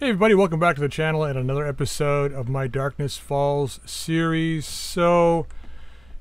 Hey everybody, welcome back to the channel and another episode of my Darkness Falls series. So,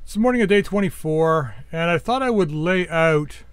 it's the morning of day 24, and I thought I would lay out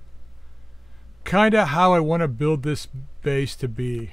kind of how I want to build this base to be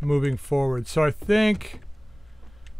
moving forward. So I think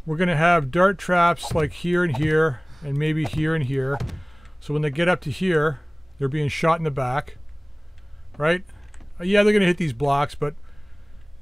we're going to have dart traps like here and here, and maybe here and here. So when they get up to here, they're being shot in the back, right? Uh, yeah, they're going to hit these blocks, but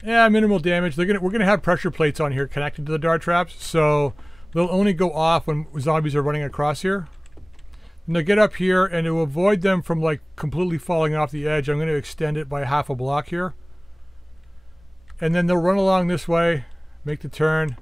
yeah, minimal damage. They're gonna we're gonna have pressure plates on here connected to the dart traps, so they'll only go off when zombies are running across here. They'll get up here, and to avoid them from like completely falling off the edge, I'm gonna extend it by half a block here. And then they'll run along this way, make the turn.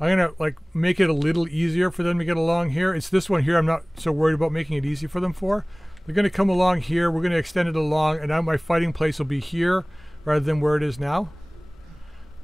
I'm gonna like make it a little easier for them to get along here. It's this one here I'm not so worried about making it easy for them for. They're gonna come along here, we're gonna extend it along, and now my fighting place will be here rather than where it is now.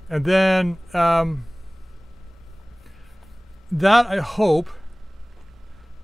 And then um, that I hope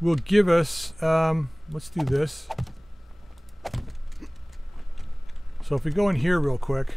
will give us, um, let's do this. So if we go in here real quick.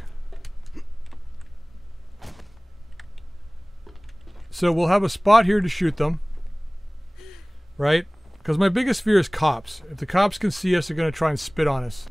So we'll have a spot here to shoot them. Right? Because my biggest fear is cops. If the cops can see us, they're going to try and spit on us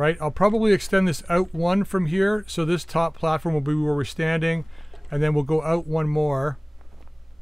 right? I'll probably extend this out one from here. So this top platform will be where we're standing. And then we'll go out one more.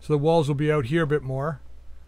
So the walls will be out here a bit more.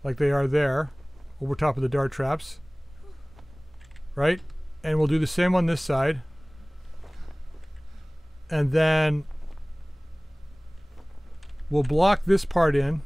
Like they are there. Over top of the dart traps. Right? And we'll do the same on this side. And then we'll block this part in.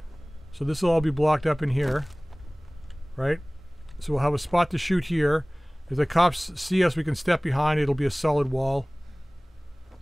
So this will all be blocked up in here. Right? So we'll have a spot to shoot here. If the cops see us, we can step behind. It'll be a solid wall.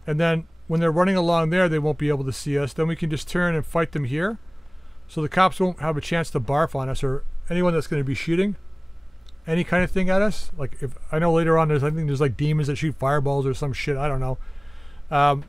And then when they're running along there, they won't be able to see us. Then we can just turn and fight them here. So the cops won't have a chance to barf on us or anyone that's going to be shooting any kind of thing at us. Like if I know later on there's I think there's like demons that shoot fireballs or some shit. I don't know. Um,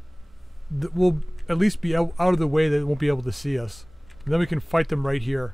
we'll at least be out, out of the way. They won't be able to see us. And then we can fight them right here.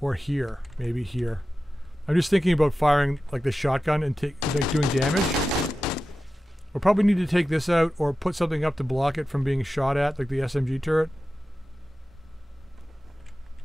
Or here. Maybe here. I'm just thinking about firing like the shotgun and take, like doing damage. We'll probably need to take this out or put something up to block it from being shot at, like the SMG turret.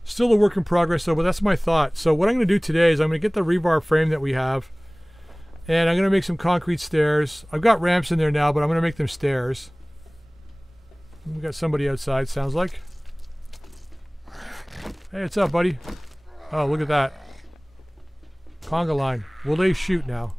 Still a work in progress though, but that's my thought. So what I'm going to do today is I'm going to get the rebar frame that we have. And I'm going to make some concrete stairs. I've got ramps in there now, but I'm going to make them stairs. We've got somebody outside, sounds like. Hey, what's up, buddy? Oh, look at that. Conga line. Will they shoot now?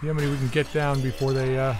See how many we can get down before they, uh...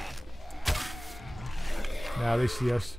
Now they see us.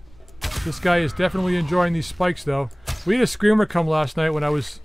This guy is definitely enjoying these spikes, though. We had a screamer come last night when I was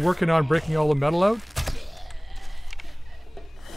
working on breaking all the metal out.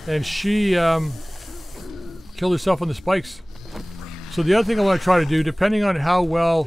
And she, um killed herself on the spikes. So the other thing I want to try to do, depending on how well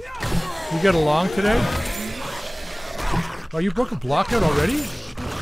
we get along today. Oh, you broke a block out already?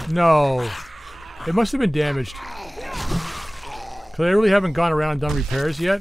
No. It must have been damaged. Because I really haven't gone around and done repairs yet.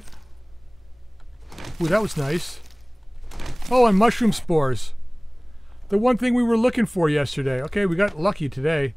Ooh, that was nice. Oh, and mushroom spores. The one thing we were looking for yesterday. Okay, we got lucky today.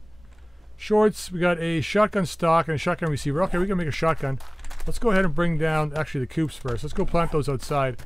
Shorts, we got a shotgun stock and a shotgun receiver. Okay, we can make a shotgun. Let's go ahead and bring down, actually, the coops first. Let's go plant those outside.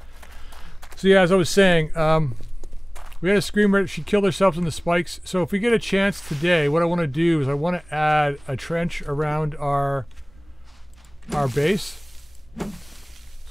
So yeah, as I was saying, um, we had a screamer. She killed herself in the spikes. So if we get a chance today, what I want to do is I want to add a trench around our our base.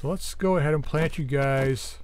So let's go ahead and plant you guys.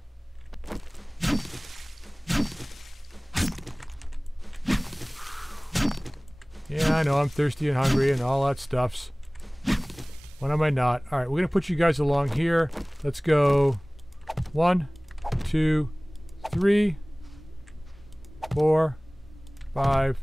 Yeah, I know, I'm thirsty and hungry and all that stuffs. When am I not? Alright, we're going to put you guys along here. Let's go one, two, three, four, five,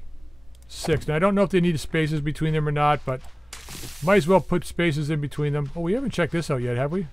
six. Now, I don't know if they need spaces between them or not, but might as well put spaces in between them. Oh, we haven't checked this out yet, have we?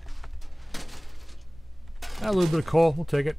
Ah, a little bit of coal. We'll take it.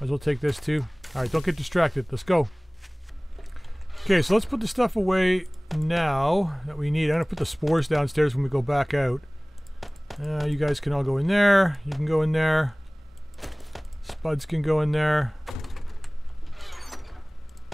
Might as well take this too. Alright, don't get distracted. Let's go. Okay, so let's put the stuff away now that we need. I'm going to put the spores downstairs when we go back out. Uh, you guys can all go in there. You can go in there. Spuds can go in there.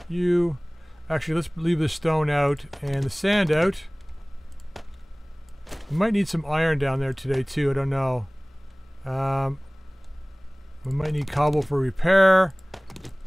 You. Actually, let's leave the stone out and the sand out. We might need some iron down there today too. I don't know. Um, we might need cobble for repair.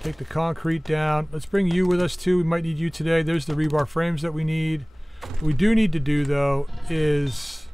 Take the concrete down. Let's bring you with us too. We might need you today. There's the rebar frames that we need. What we do need to do though is...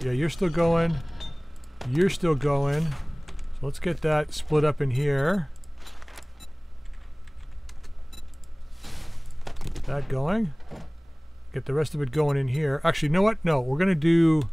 Yeah, you're still going. You're still going. So let's get that split up in here. That going. Get the rest of it going in here. Actually, you know what? No, we're going to do...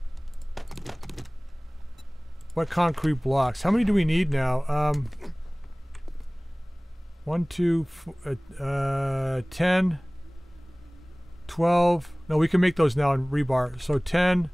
What concrete blocks? How many do we need now? Um, one, two, uh, uh, 10, 12. No, we can make those now in rebar. So 10,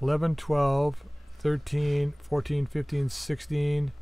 11, 12, 13, 14, 15, 16,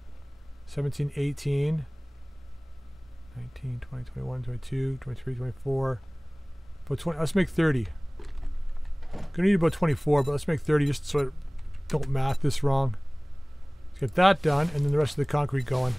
17, 18, 19, 20, 21, 22, 23, 24. About 20, let's make 30. Gonna need about 24, but let's make 30 just so I don't math this wrong. Let's get that done, and then the rest of the concrete going.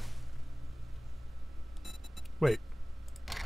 Wait.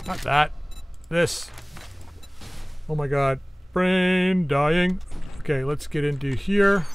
Not that. This. Oh my god. Brain dying. Okay, let's get into here.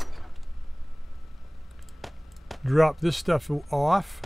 Drop this stuff off.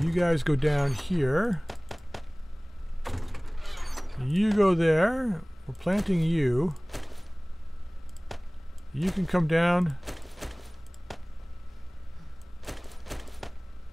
You guys go down here. You go there. We're planting you. You can come down.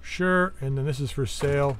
Sure, and then this is for sale.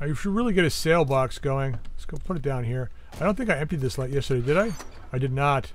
I should really get a sale box going. Let's go put it down here. I don't think I emptied this light yesterday, did I? I did not.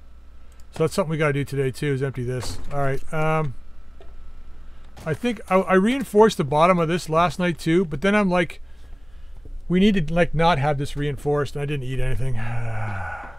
So that's something we got to do today too, is empty this. All right. Um, I think I, I reinforced the bottom of this last night too, but then I'm like, we need to like not have this reinforced, and I didn't eat anything. I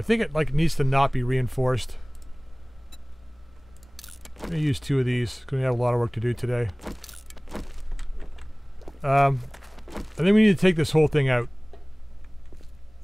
think it like needs to not be reinforced. I'm gonna use two of these. Gonna have a lot of work to do today. Um, I think we need to take this whole thing out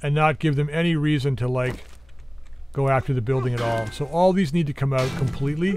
and not give them any reason to like go after the building at all. So all these need to come out completely.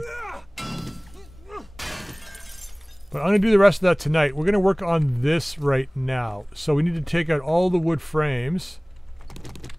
But I'm going to do the rest of that tonight. We're going to work on this right now. So we need to take out all the wood frames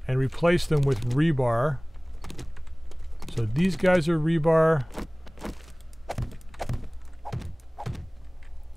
and replace them with rebar. So these guys are rebar.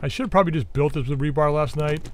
I should have probably just built this with rebar last night.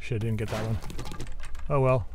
Shit, didn't get that one. Oh well.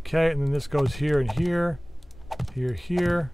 Okay, and then this goes here and here, here, here,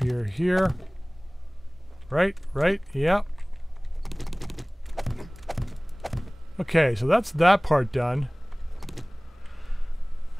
here, here. Right, right, yep. Okay, so that's that part done.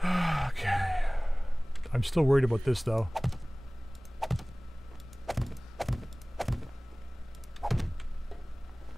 okay. I'm still worried about this though.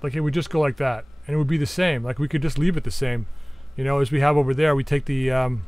Like it would just go like that. And it would be the same. Like we could just leave it the same. You know, as we have over there, we take the, um,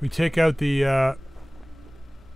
we take out the uh,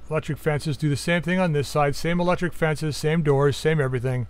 electric fences, do the same thing on this side, same electric fences, same doors, same everything.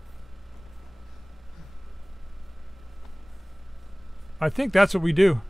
I think that's what we do.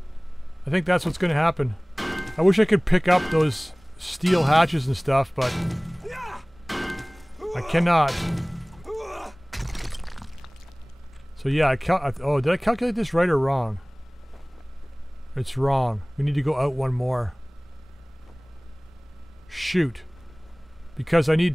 I think that's what's going to happen. I wish I could pick up those steel hatches and stuff, but I cannot. So yeah, I cal oh, did I calculate this right or wrong? It's wrong. We need to go out one more. Shoot. Because I need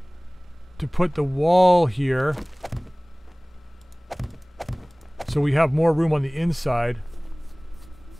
to put the wall here. So we have more room on the inside.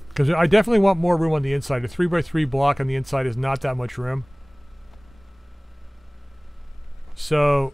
Because I definitely want more room on the inside. A 3x3 block on the inside is not that much room. So...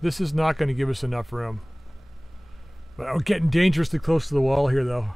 This is not going to give us enough room. But I'm getting dangerously close to the wall here, though.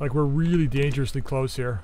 Like we're really dangerously close here.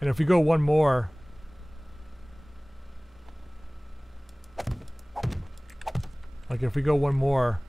And if we go one more... Like if we go one more,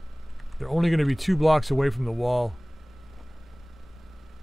they're only going to be two blocks away from the wall.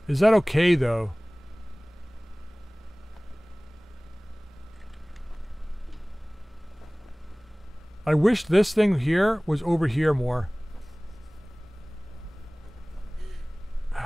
Is that okay though? I wish this thing here was over here more.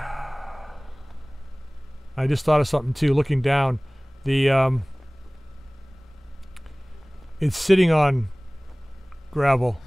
I just thought of something too, looking down. The, um, it's sitting on gravel.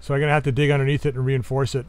So I'm going to have to dig underneath it and reinforce it.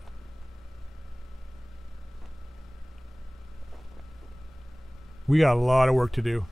We got a lot of work to do.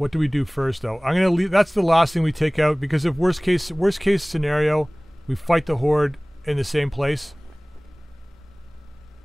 What do we do first, though? I'm gonna leave. That's the last thing we take out because if worst case worst case scenario, we fight the horde in the same place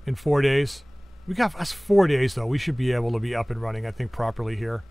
in four days. We got us four days though. We should be able to be up and running, I think, properly here.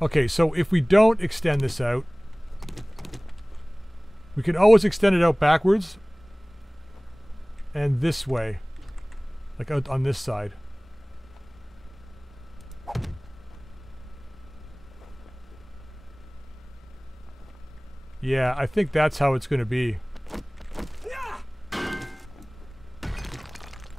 Okay, so if we don't extend this out, we can always extend it out backwards and this way, like out on this side. Yeah, I think that's how it's going to be.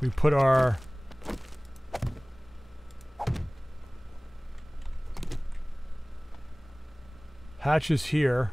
We put our... hatches here.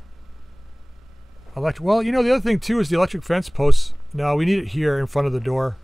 Elect well, you know, the other thing too is the electric fence posts. No, we need it here in front of the door.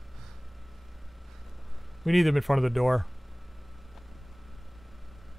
We need them in front of the door.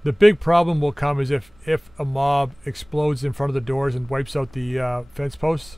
The big problem will come is if, if a mob explodes in front of the doors and wipes out the uh, fence posts.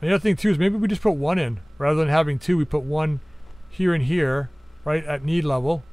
And the other thing too is maybe we just put one in. Rather than having two, we put one here and here, right, at need level.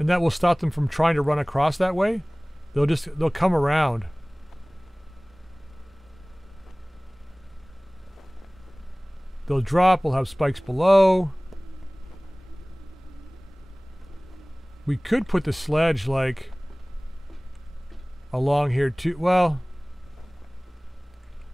And that will stop them from trying to run across that way. They'll just, they'll come around. They'll drop, we'll have spikes below. We could put the sledge, like, along here too. Well,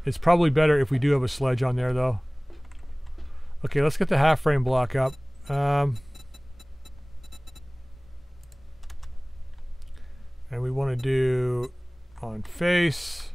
it's probably better if we do have a sledge on there, though. Okay, let's get the half frame block up. Um, and we want to do on face.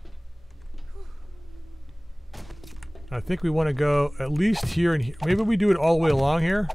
I think we want to go at least here and here. Maybe we do it all the way along here.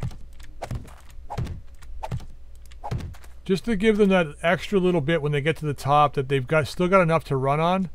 Just to give them that extra little bit when they get to the top that they've got still got enough to run on.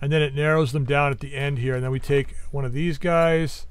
And then it narrows them down at the end here. And then we take one of these guys.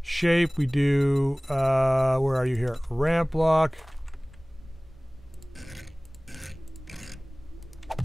Shape, we do, uh, where are you here? Ramp block.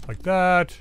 Like that.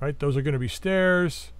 Right, those are going to be stairs.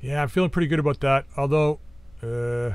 Yeah, I'm feeling pretty good about that. Although, uh,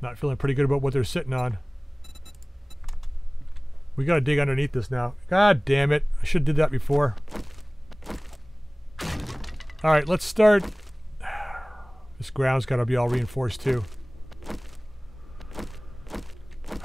not feeling pretty good about what they're sitting on. We gotta dig underneath this now. God damn it. I should have did that before. Alright, let's start. This ground's gotta be all reinforced too.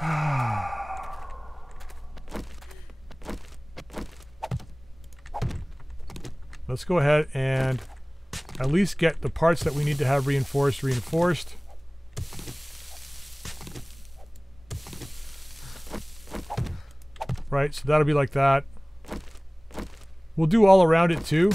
let's go ahead and at least get the parts that we need to have reinforced reinforced. Right, so that'll be like that. We'll do all around it too.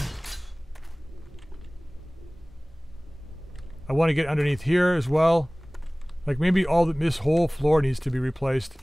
I want to get underneath here as well. Like maybe all the, this whole floor needs to be replaced.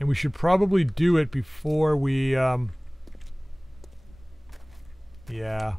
And we should probably do it before we, um, yeah.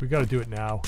We gotta do it now.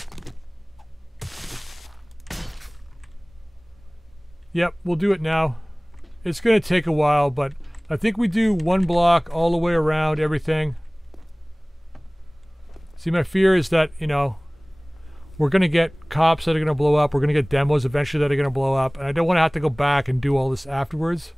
Yep, we'll do it now. It's going to take a while, but I think we do one block all the way around everything. See, my fear is that, you know, we're going to get cops that are going to blow up. We're going to get demos eventually that are going to blow up. And I don't want to have to go back and do all this afterwards.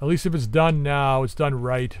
At least if it's done now, it's done right.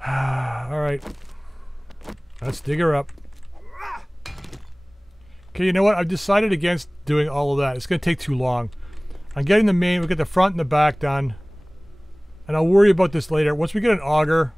all right. Let's dig her up. Okay, you know what? I've decided against doing all of that. It's going to take too long. I'm getting the main, we get the front and the back done. And I'll worry about this later. Once we get an auger,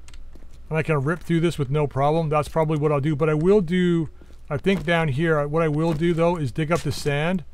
and I can rip through this with no problem, that's probably what I'll do. But I will do, I think down here, what I will do though is dig up the sand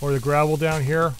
or the gravel down here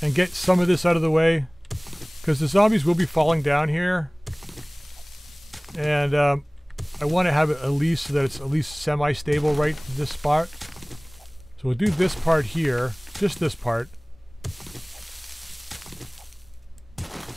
and get some of this out of the way because the zombies will be falling down here. And um, I want to have it at least so that it's at least semi-stable right this spot. So we'll do this part here, just this part.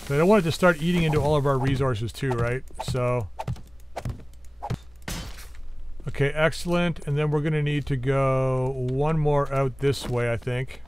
But I don't want it to start eating into all of our resources too, right? So, okay, excellent. And then we're going to need to go one more out this way, I think.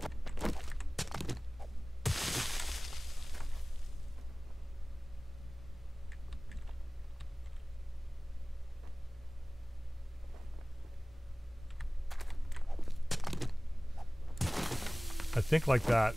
Think like that.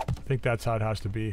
I think that's how it has to be.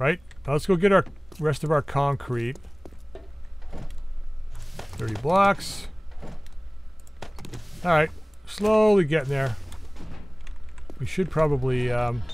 Right? Now let's go get our rest of our concrete. 30 blocks. Alright. Slowly getting there. We should probably um,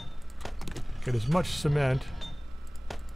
get as much cement.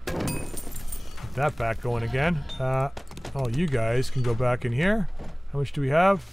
Get that back going again. Uh, Oh, you guys can go back in here. How much do we have?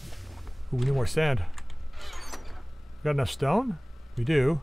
We need more sand. Got enough stone? We do.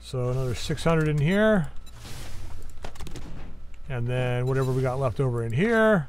So another 600 in here. And then whatever we got left over in here.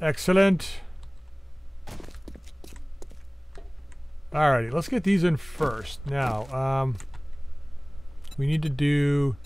Excellent. Alrighty, let's get these in first. Now, um, we need to do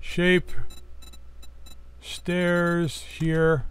shape stairs here.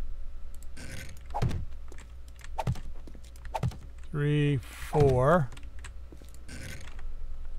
Three, four.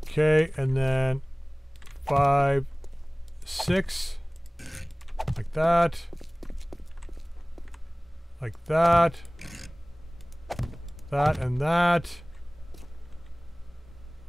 Okay, and then five, six, like that, like that, that and that.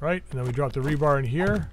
Right, and then we drop the rebar in here.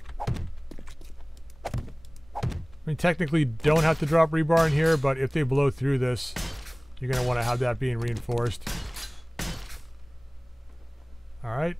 Mean, technically don't have to drop rebar in here, but if they blow through this, you're going to want to have that being reinforced. Alright.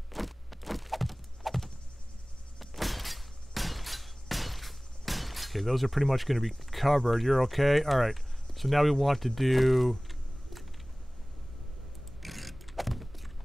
Okay, those are pretty much going to be covered. You're okay? Alright. So now we want to do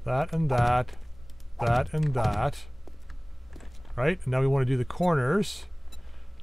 that and that, that and that. Right? And now we want to do the corners.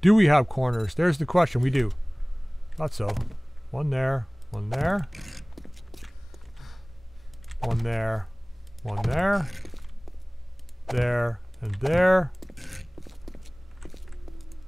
Do we have corners? There's the question. We do. Thought so. One there. One there. One there. One there. There and there.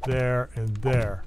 There and there.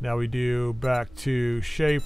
Now we do back to shape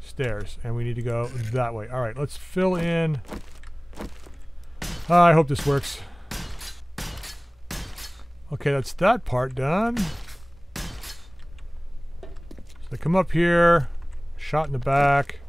stairs. And we need to go that way. Alright, let's fill in. Uh, I hope this works. Okay, that's that part done. So they come up here, shot in the back,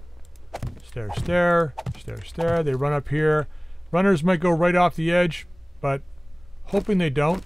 stair, stair, stair, stair. They run up here. Runners might go right off the edge, but hoping they don't.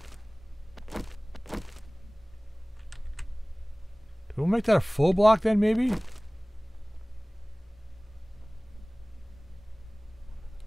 Do We'll make that a full block then, maybe?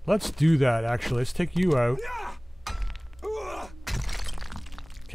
Let's do that, actually. Let's take you out.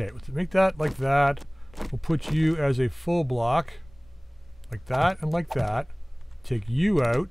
Okay, let's make that like that. We'll put you as a full block. Like that and like that. Take you out.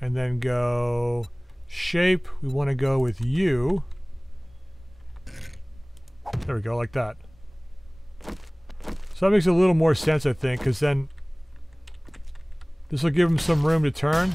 And then go shape. We want to go with you. There we go, like that. So that makes a little more sense, I think, because then this will give him some room to turn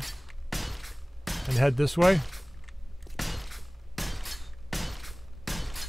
and head this way.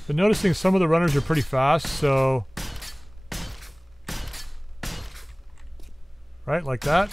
But noticing some of the runners are pretty fast, so... Right, like that.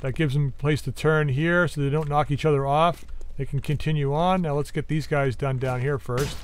That gives them place to turn here so they don't knock each other off. They can continue on. Now let's get these guys done down here first.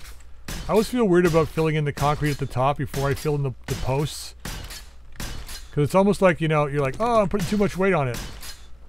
I always feel weird about filling in the concrete at the top before I fill in the, the posts. Because it's almost like, you know, you're like, oh, I'm putting too much weight on it.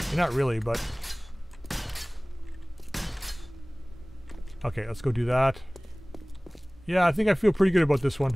You're not really, but... Okay, let's go do that. Yeah, I think I feel pretty good about this one.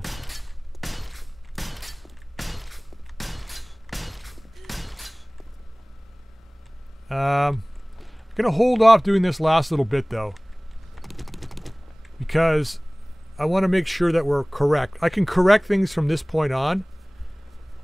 Um, I'm going to hold off doing this last little bit, though. Because I want to make sure that we're correct. I can correct things from this point on.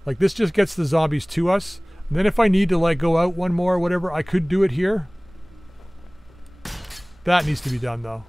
Like, this just gets the zombies to us. And then if I need to, like, go out one more or whatever, I could do it here. That needs to be done, though.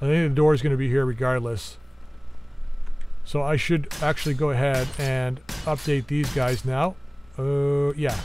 I think the door is going to be here regardless. So I should actually go ahead and update these guys now. Uh, yeah.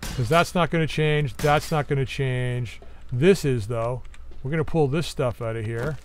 Because that's not going to change. That's not going to change. This is, though. We're going to pull this stuff out of here.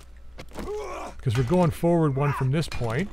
Because we're going forward one from this point.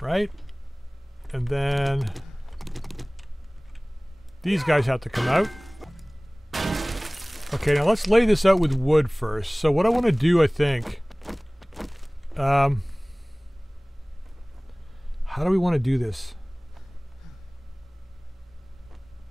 Right? And then... These guys have to come out. Okay, now let's lay this out with wood first. So what I want to do, I think... Um, how do we want to do this?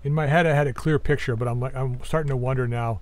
In my head, I had a clear picture, but I'm like, I'm starting to wonder now.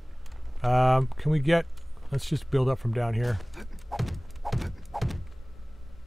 Um, can we get? Let's just build up from down here.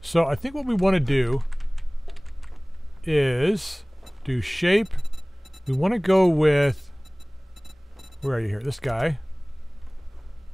So I think what we want to do is do shape. We want to go with. Where are you here? This guy.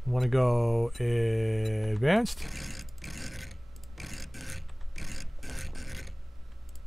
We want to go advanced.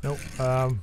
Nope. Um,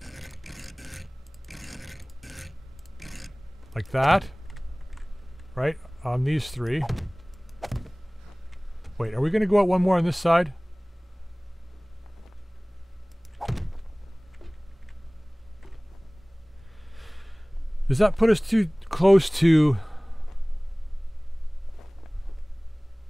like that. Right? On these three. Wait, are we going to go out one more on this side? Does that put us too close to...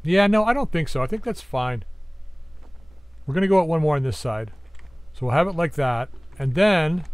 Yeah, no, I don't think so. I think that's fine. We're going to go out one more on this side. So we'll have it like that. And then...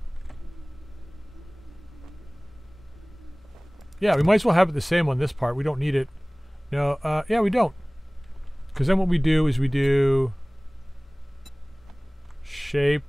Yeah, we might as well have it the same on this part. We don't need it. No, uh, yeah, we don't. Because then what we do is we do... Shape.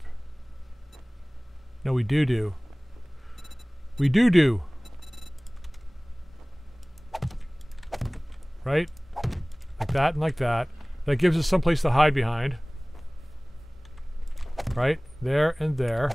No, we do do. We do do. Right? Like that and like that. That gives us some place to hide behind. Right? There and there.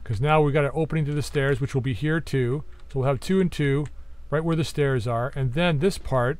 Because now we've got an opening to the stairs which will be here too. So we'll have two and two right where the stairs are. And then this part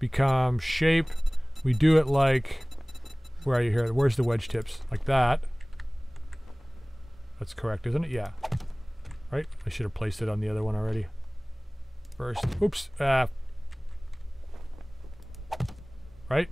becomes shape. We do it like where are you here? Where's the wedge tips? Like that. That's correct isn't it? Yeah right I should have placed it on the other one already first oops uh, right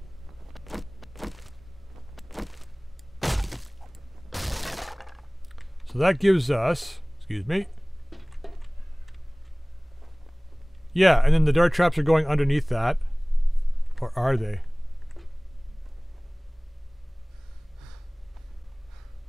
So that gives us, excuse me. Yeah, and then the dart traps are going underneath that. Or are they?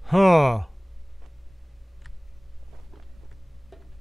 Huh.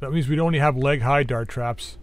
That means we'd only have leg-high dart traps.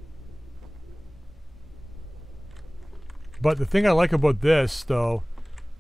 But the thing I like about this, though,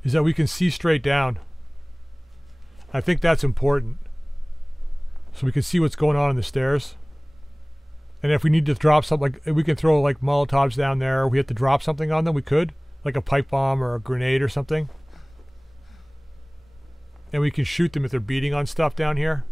is that we can see straight down. I think that's important. So we can see what's going on in the stairs. And if we need to drop something, like we can throw like Molotovs down there, we have to drop something on them, we could. Like a pipe bomb or a grenade or something. And we can shoot them if they're beating on stuff down here.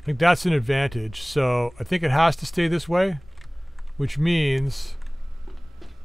I think that's an advantage. So I think it has to stay this way. Which means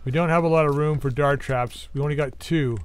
we don't have a lot of room for dart traps. We only got two.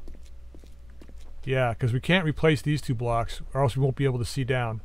Yeah, because we can't replace these two blocks or else we won't be able to see down.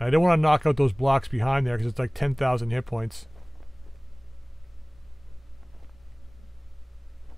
I don't want to knock out those blocks behind there because it's like 10,000 hit points.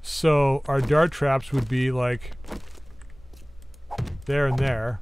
So our dart traps would be like there and there.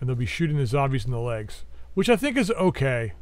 And they'll be shooting the zombies in the legs. Which I think is okay.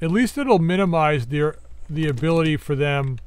At least it'll minimize their the ability for them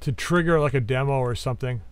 to trigger like a demo or something.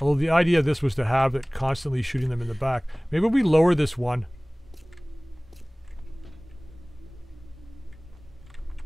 Although the idea of this was to have it constantly shooting them in the back. Maybe we lower this one.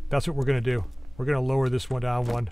That's what we're going to do. We're going to lower this one down one.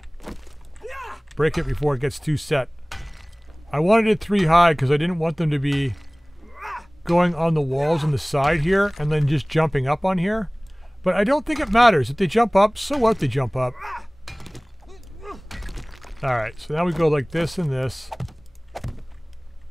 Break it before it gets too set. I wanted it three high because I didn't want them to be going on the walls on the side here and then just jumping up on here. But I don't think it matters. If they jump up, so what if they jump up. Alright, so now we go like this and this.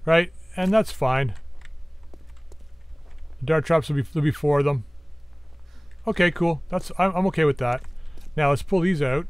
Right? And that's fine. The dart traps will be, there'll be four of them. Okay, cool. That's I'm, I'm okay with that. Now let's pull these out.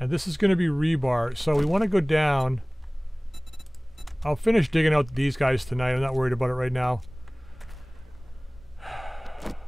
And this is going to be rebar. So we want to go down. I'll finish digging out these guys tonight. I'm not worried about it right now.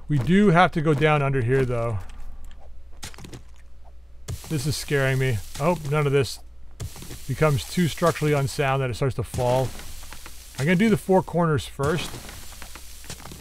We do have to go down under here, though. This is scaring me. I hope none of this becomes too structurally unsound that it starts to fall. I'm going to do the four corners first.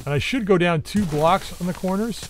And I should go down two blocks on the corners.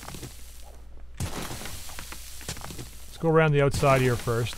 Go around the outside here first.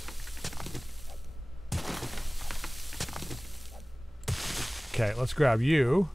Okay, let's grab you.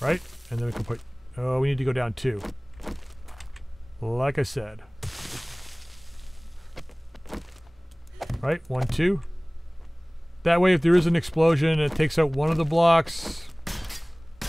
Right? And then we can put... Oh, we need to go down two. Like I said. Right? One, two. That way, if there is an explosion, it takes out one of the blocks.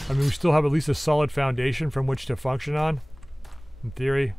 I mean, we still have at least a solid foundation from which to function on. In theory.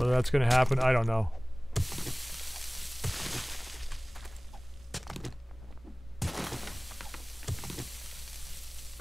Whether that's to happen, I don't know.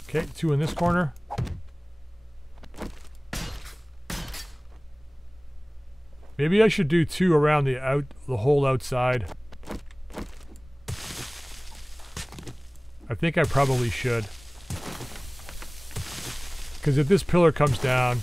Okay, two in this corner. Maybe I should do two around the out the whole outside. I think I probably should. Because if this pillar comes down,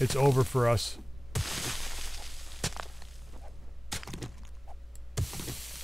it's over for us.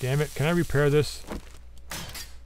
Damn it, can I repair this?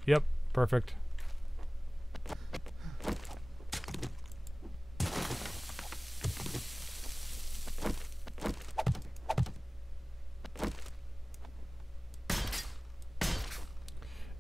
Yep, perfect.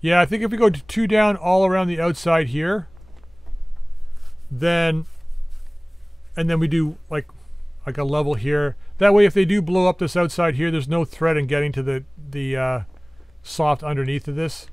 Yeah, I think if we go two down all around the outside here, then, and then we do like, like a level here. That way, if they do blow up this outside here, there's no threat in getting to the, the uh, soft underneath of this.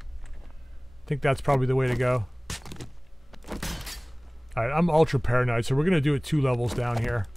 I think that's probably the way to go. Alright, I'm ultra paranoid, so we're going to do it two levels down here.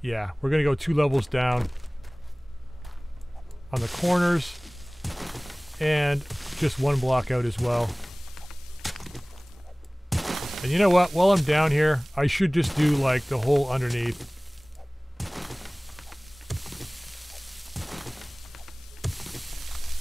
Yeah, we're going to go two levels down on the corners and just one block out as well. And you know what? While I'm down here, I should just do like the whole underneath.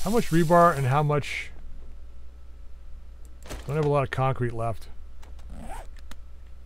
How much rebar and how much... I Don't have a lot of concrete left.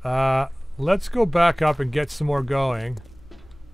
Uh, let's go back up and get some more going.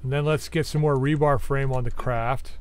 And then let's get some more rebar frame on the craft.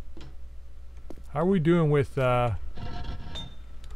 How are we doing with uh,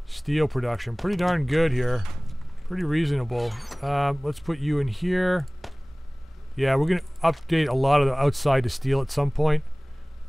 steel production? Pretty darn good here. Pretty reasonable. Um, let's put you in here. Yeah, we're going to update a lot of the outside to steel at some point.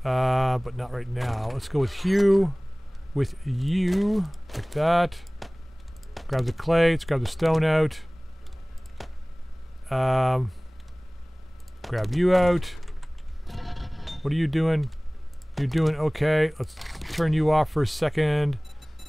Uh, but not right now. Let's go with Hugh. With you. Like that. Grab the clay. Let's grab the stone out. Um, grab you out. What are you doing? You're doing okay. Let's turn you off for a second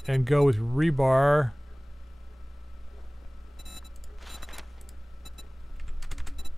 and go with rebar.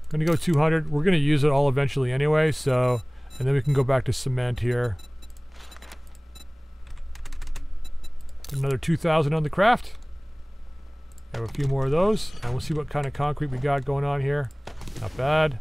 Gonna go 200. We're gonna use it all eventually anyway, so, and then we can go back to cement here. Another 2,000 on the craft. Have a few more of those, and we'll see what kind of concrete we got going on here. Not bad.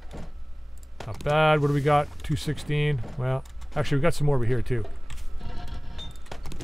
Not bad. What do we got? 216. Well, Actually, we got some more over here, too.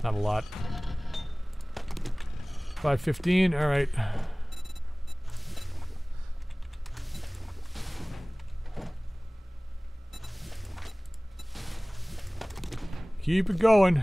Not a lot. 515, alright. Keep it going.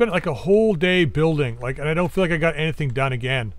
Spent like a whole day building, like, and I don't feel like I got anything done again.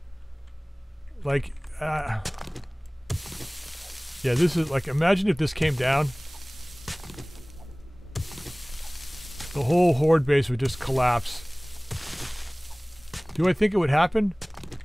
Like, uh, yeah, this is like, imagine if this came down. The whole horde base would just collapse. Do I think it would happen?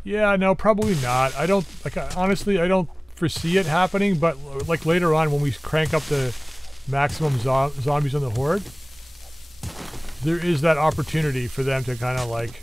Yeah, no, probably not. I don't, like, honestly, I don't foresee it happening, but like later on when we crank up the maximum zo zombies on the horde, there is that opportunity for them to kind of like,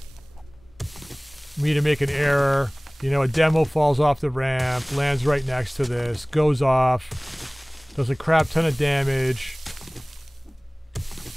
me to make an error, you know, a demo falls off the ramp, lands right next to this, goes off, does a crap ton of damage.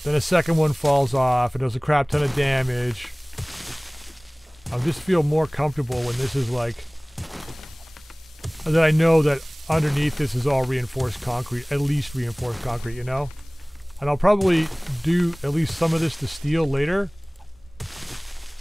Then a second one falls off, it does a crap ton of damage. I just feel more comfortable when this is like, that I know that underneath this is all reinforced concrete, at least reinforced concrete, you know? And I'll probably do at least some of this to steel later.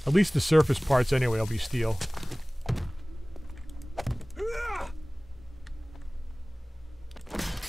At least the surface parts anyway will be steel.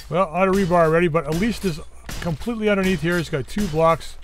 Well, auto rebar ready, but at least this completely underneath here has got two blocks,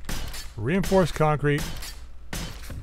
reinforced concrete,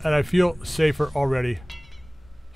and I feel safer already.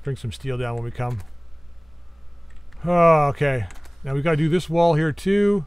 Bring some steel down when we come. Oh, okay. Now we got to do this wall here too.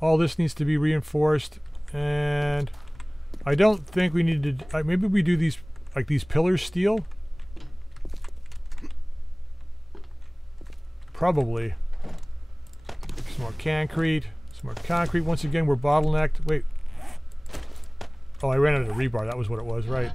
All this needs to be reinforced, and I don't think we need to. Uh, maybe we do these like these pillars steel. Probably. Some more concrete. Some more concrete. Once again, we're bottlenecked. Wait. Oh, I ran out of rebar. That was what it was, right.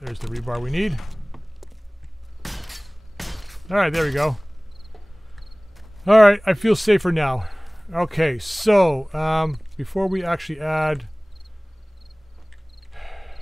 There's the rebar we need. Alright, there we go. Alright, I feel safer now. Okay, so, um, before we actually add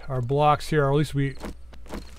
our blocks here, or at least we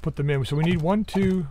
put them in. So we need one, two,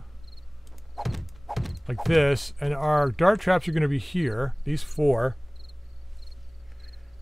like this, and our dart traps are going to be here, these four,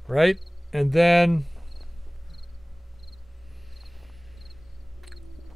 right? And then,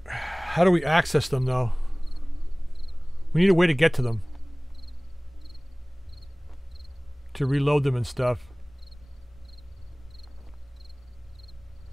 how do we access them though? We need a way to get to them. To reload them and stuff.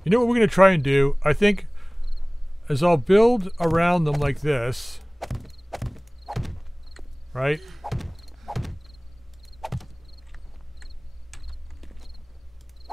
You know what we're going to try and do? I think is I'll build around them like this right?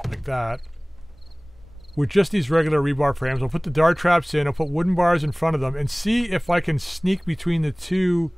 Like that. With just these regular rebar frames, I'll put the dart traps in, I'll put wooden bars in front of them, and see if I can sneak between the two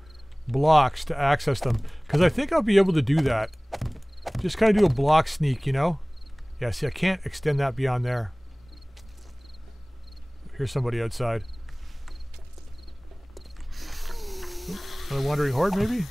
blocks to access them. Because I think I'll be able to do that. Just kind of do a block sneak, you know? Yeah, see, I can't extend that beyond there. Here's somebody outside. Another wandering horde, maybe?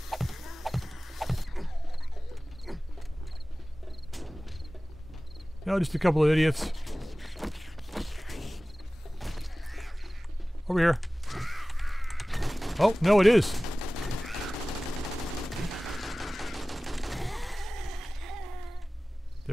No, just a couple of idiots. Over here. Oh, no, it is.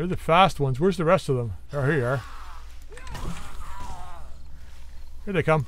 They're the fast ones. Where's the rest of them? Oh, here you are. Here they come.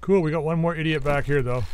Cool, we got one more idiot back here, though.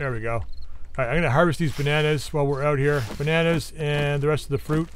There we go. Alright, I'm going to harvest these bananas while we're out here. Bananas and the rest of the fruit.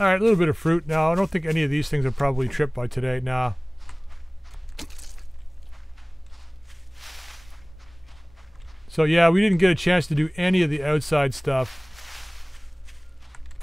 Alright, a little bit of fruit. Now, I don't think any of these things are probably tripped by today. Nah. So yeah, we didn't get a chance to do any of the outside stuff.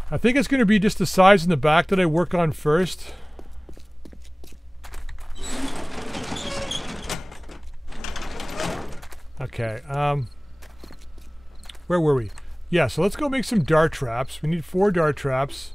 I think it's going to be just the sides in the back that I work on first. Okay, um, where were we? Yeah, so let's go make some dart traps. We need four dart traps.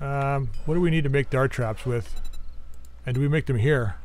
Um, what do we need to make dart traps with? And do we make them here?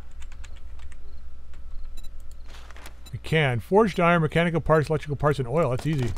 We can. Forged iron, mechanical parts, electrical parts, and oil. That's easy.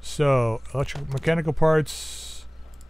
So, electrical, mechanical parts,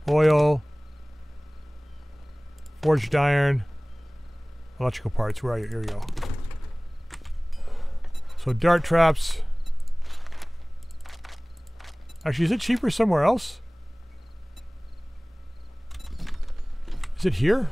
oil, forged iron, electrical parts. Where are you? Here we go. So, dart traps. Actually, is it cheaper somewhere else? Is it here?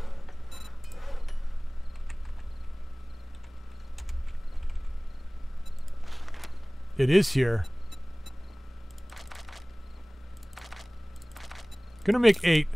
It is here. Gonna make eight.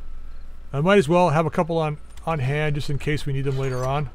I might as well have a couple on, on hand just in case we need them later on.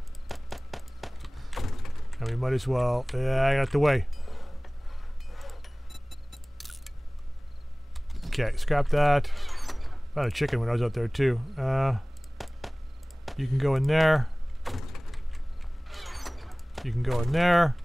And we might as well... Yeah, I got the way. Okay, scrap that. Found a chicken when I was out there too. Uh, you can go in there. You can go in there.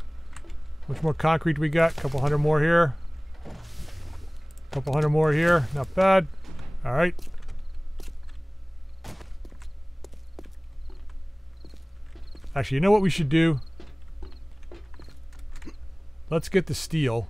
Much more concrete we got? A couple hundred more here. A Couple hundred more here. Not bad. All right. Actually, you know what we should do? Let's get the steel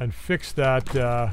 and fix that uh,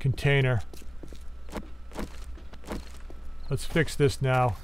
container. Let's fix this now.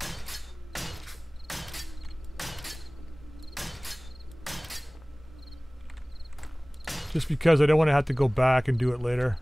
Just because I don't want to have to go back and do it later.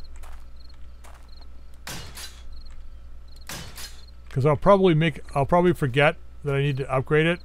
Because I'll probably make, I'll probably forget that I need to upgrade it.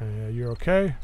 Uh, you're okay.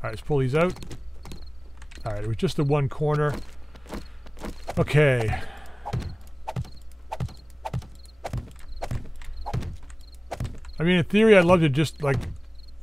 Alright, let's pull these out. Alright, it was just the one corner. Okay. I mean, in theory, I'd love to just, like,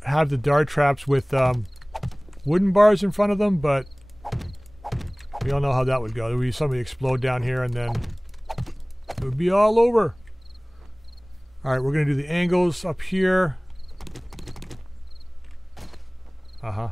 have the dart traps with, um, wooden bars in front of them, but we all know how that would go. There would be somebody explode down here and then it would be all over. Alright, we're going to do the angles up here. Uh-huh.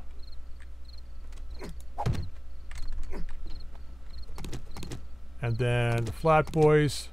And then the flat boys.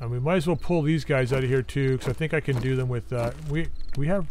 And we might as well pull these guys out of here too, because I think I can do them with, uh, we, we have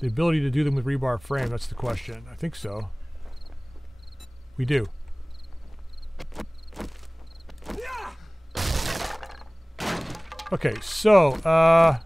the ability to do them with rebar frame, that's the question. I think so. We do. Okay, so, uh...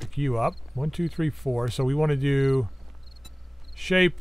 Pick you up. One, two, three, four. So we want to do... Shape.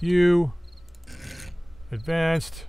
You. Advanced.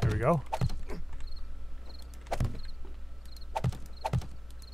There we go.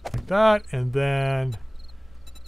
Like that, and then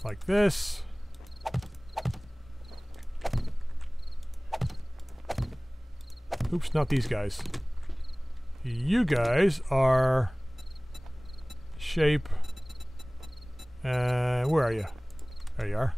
like this. Oops, not these guys. You guys are shape. Uh, where are you? There you are.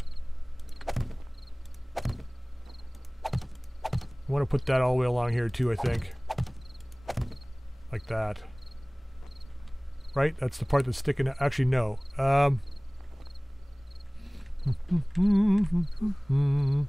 I want to put that all the way along here too, I think. Like that. Right? That's the part that's sticking out. Actually, no. Um.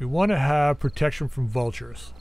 we want to have protection from vultures.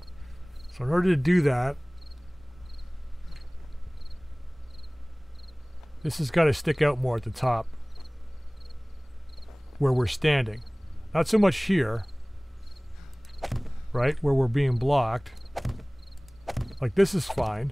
So in order to do that, this has got to stick out more at the top where we're standing. Not so much here, right, where we're being blocked. Like this is fine.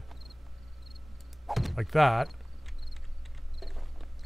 Like that.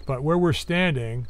But where we're standing,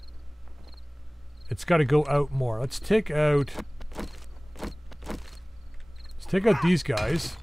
it's got to go out more. Let's take out... Take out these guys.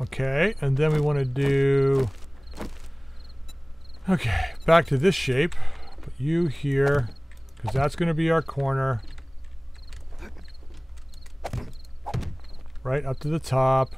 Okay, and then we want to do... Okay, back to this shape. Put you here, because that's going to be our corner. Right up to the top.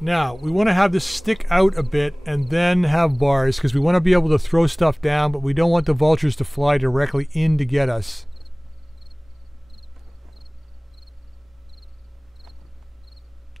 Now, we want to have this stick out a bit and then have bars because we want to be able to throw stuff down, but we don't want the vultures to fly directly in to get us.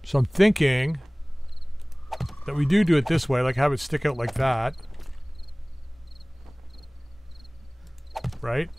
So I'm thinking that we do do it this way, like have it stick out like that. Right?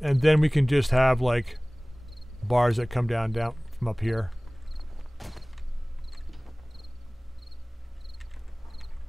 And then we can just have like bars that come down down from up here.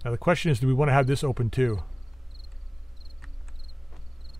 Now the question is, do we want to have this open too?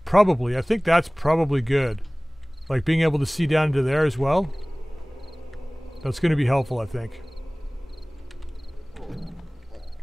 Probably. I think that's probably good. Like being able to see down into there as well. That's going to be helpful, I think.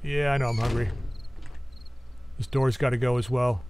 Yeah, I know I'm hungry. This door's got to go as well.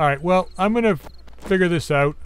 Alright, well, I'm going to figure this out.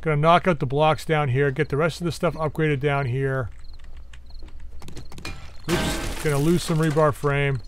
Gonna knock out the blocks down here, get the rest of the stuff upgraded down here. Oops, gonna lose some rebar frame.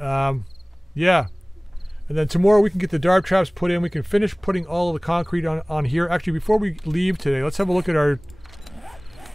Um, yeah. And then tomorrow we can get the dart traps put in. We can finish putting all the concrete on, on here. Actually, before we leave today, let's have a look at our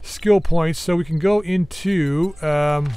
skill points so we can go into um,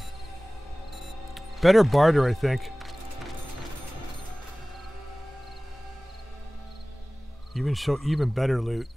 better barter, I think. Even show even better loot.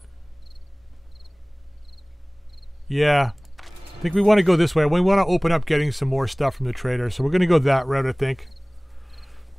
Yeah. I think we want to go this way. We want to open up getting some more stuff from the trader. So we're going to go that route, I think.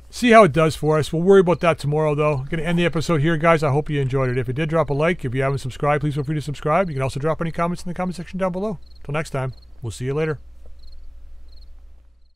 See how it does for us. We'll worry about that tomorrow, though. Going to end the episode here, guys. I hope you enjoyed it. If you did, drop a like. If you haven't subscribed, please feel free to subscribe. You can also drop any comments in the comment section down below. Till next time, we'll see you later.